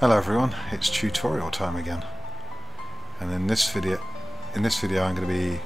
Hello everyone, it's tutorial time again. And in this video in this video I'm going to be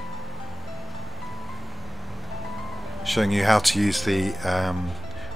showing you how to use the um,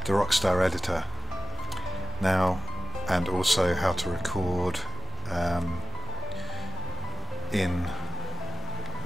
the Rockstar editor now and also how to record um, in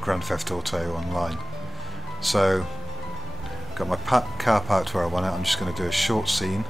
Grand Theft Auto Online. So got my car parked where I want it, I'm just going to do a short scene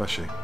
Bless you.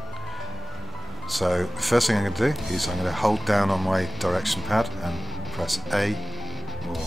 So the first thing I'm going to do is I'm going to hold down on my direction pad and press A or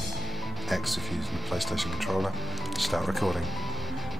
X if you're using the PlayStation controller to start recording.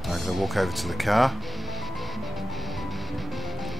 I'm going to walk over to the car,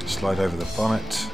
slide over the bonnet,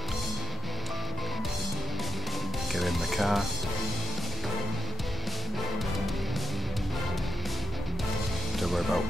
get in the car, don't worry about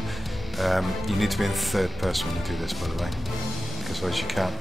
um, you need to be in third person when you do this by the way well as you can.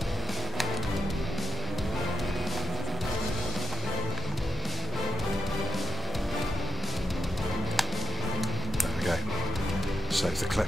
The clip.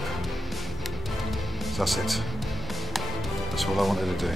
That's it. That's all I wanted to do.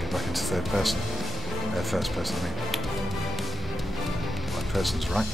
Get back into third person. Uh, first person, I mean. Right person's right.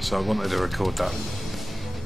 so I wanted to record that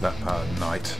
that part at night.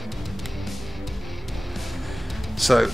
So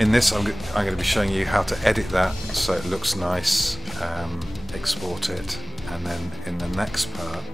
in this I'm, I'm going to be showing you how to edit that so it looks nice, um, export it, and then in the next part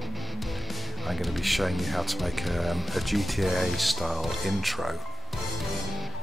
I'm going to be showing you how to make um, a GTA style intro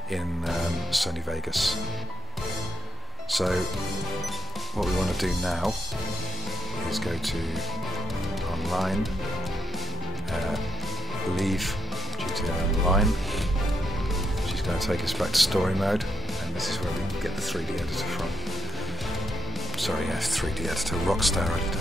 in um, Sony Vegas. So what we want to do now is go to online, uh, leave GTA Online. Going to take us back to story mode, and this is where we get the 3D editor from. Sorry, yes, 3D editor, Rockstar editor.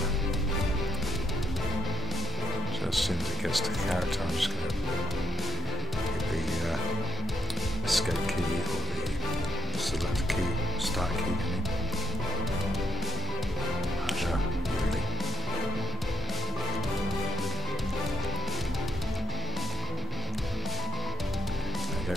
So as soon as it gets to character, I'm just going to hit the uh, escape key or the select key, start key.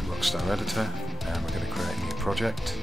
Rockstar Editor and we're going to create a new project.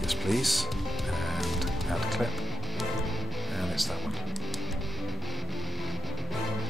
Yes please. And add a clip. And it's that one.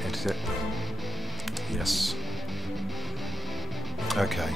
Edit it. Yes. Okay.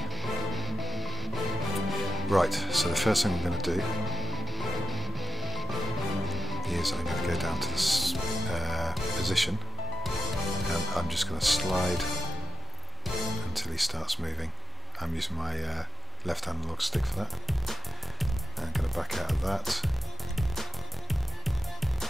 Right, so the first thing I'm going to do is I'm going to go down to this uh, position and I'm just going to slide until he starts moving. I'm using my uh, left analog stick for that. I'm going to back out of that.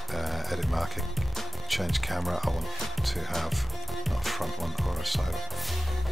Uh, edit marking, change camera. I want to have not a front one or a side.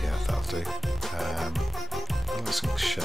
Yeah, that'll do. Um, let's shake.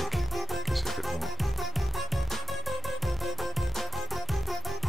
Gives it a bit more.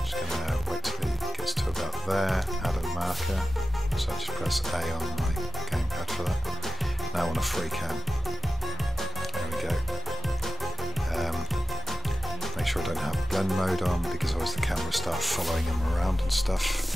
Just going to wait till it gets to about there. Add a marker. So I just press A on my gamepad for that. Now I want a free cam. Sure I don't have blend mode on because otherwise the camera starts following him around and stuff.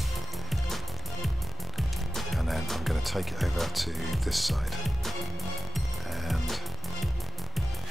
And then I'm going to take it over to this side. And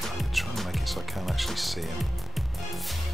I'm going to try and make it so I can actually see him.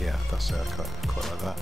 Yeah, that's it, quite, quite like that.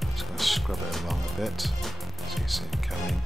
I'm just going to scrub it along a bit so you see him coming.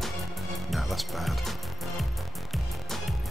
No, that's bad.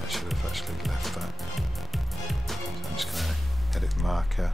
I should have actually left that. So I'm just going to edit marker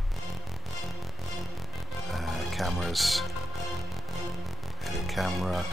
cameras. Edit camera.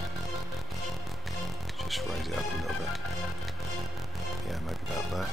Just raise it up a little bit. Yeah, maybe about that.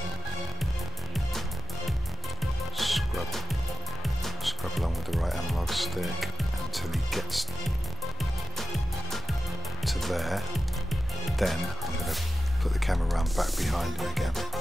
Scrub. Scrub along with the right analog stick until he gets to there. Then I'm going to put the camera around back behind him again.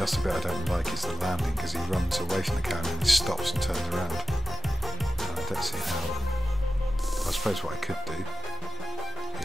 That's the bit I don't like is the landing because he runs away from the camera and stops and turns around. I don't see how I suppose what I could do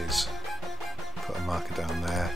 is put a marker down there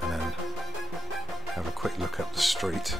and then have a quick look up the street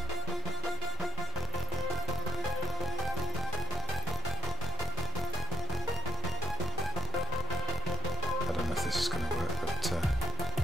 I don't know if this is going to work but uh,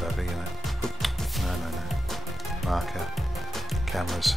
whatever you know no no no marker cameras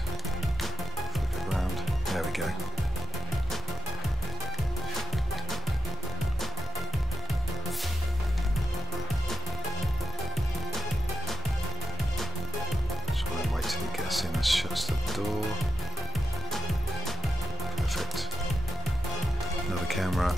flip it around there we go Just want to wait till he gets in and shuts the door. Perfect. Another camera.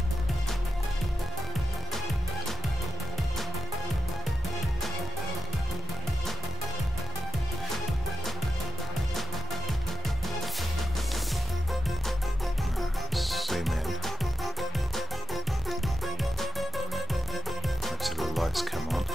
Lights come on.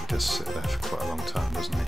He does sit there for quite a long time, doesn't he?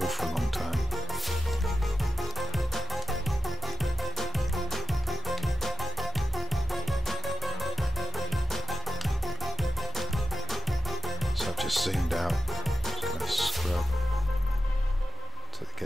Awful long time. So I've just zoomed out.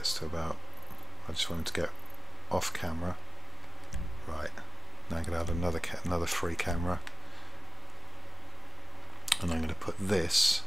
Gets to about. I just wanted to get off camera. Right. Now I'm going to add another another free camera, and I'm going to put this.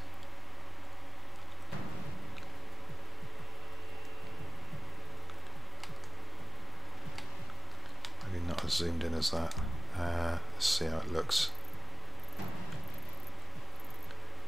Maybe not as zoomed in as that. Uh, let's see how it looks.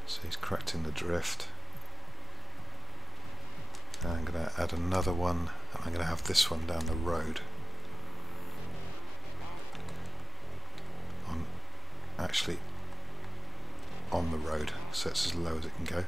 So he's correcting the drift. I'm going to add another one and I'm going to have this one down the road. On actually on the road, so it's as low as it can go.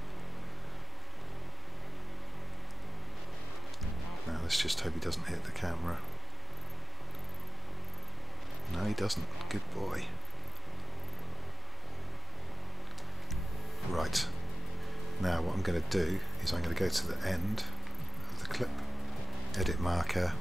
Now let's just hope he doesn't hit the camera. No, he doesn't. Good boy. Right. Now what I'm going to do is I'm going to go to the end clip, edit marker,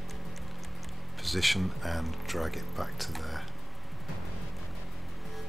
position and drag it back to there.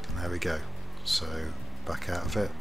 And there we go. So back out of it.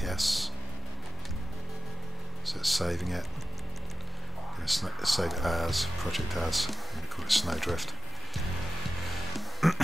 Yes. So it's saving it. I'm going to save it as, project as, I'm going to call it Snowdrift.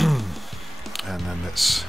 and then let's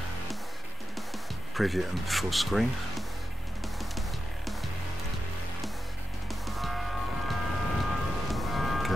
preview it in full screen.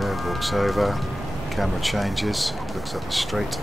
Walks over, camera changes, looks up the street.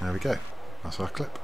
There we go, that's our clip.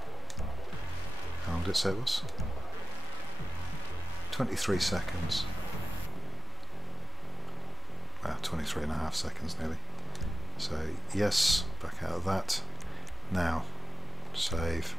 How long did it say it was? 23 seconds. Wow, 23 and a half seconds nearly. So yes, back out of that. Now, save.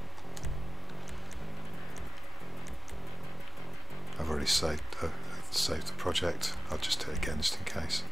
I've already saved, uh, saved the project. I'll just do it again just in case.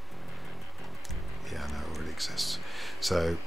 Yeah, no, it already exists. So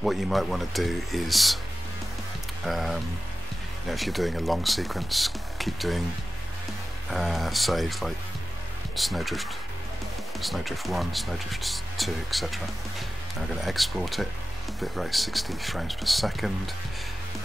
what you might want to do is um, you know, if you're doing a long sequence, keep doing uh, saves like Snowdrift, Snowdrift 1, Snowdrift 2, etc. Now I'm going to export it, bitrate 60 frames per second,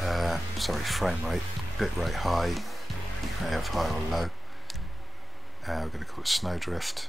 uh, sorry, frame rate, bitrate high, you may have high or low. Uh, we're going to call it Snowdrift.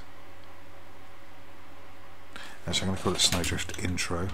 And so I'm going to call it Snowdrift Intro.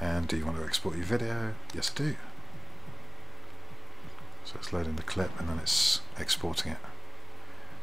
And do you want to export your video? Yes I do. So it's loading the clip and then it's exporting it.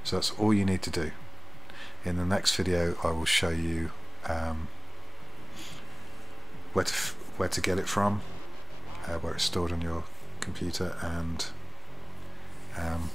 So that's all you need to do. In the next video I will show you um, where to where to get it from, uh, where it's stored on your computer and um,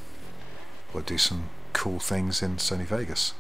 we'll do some cool things in Sony Vegas.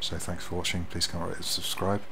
So thanks for watching, please come rate and subscribe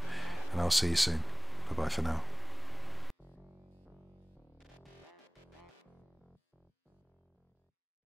and I'll see you soon. Bye bye for now.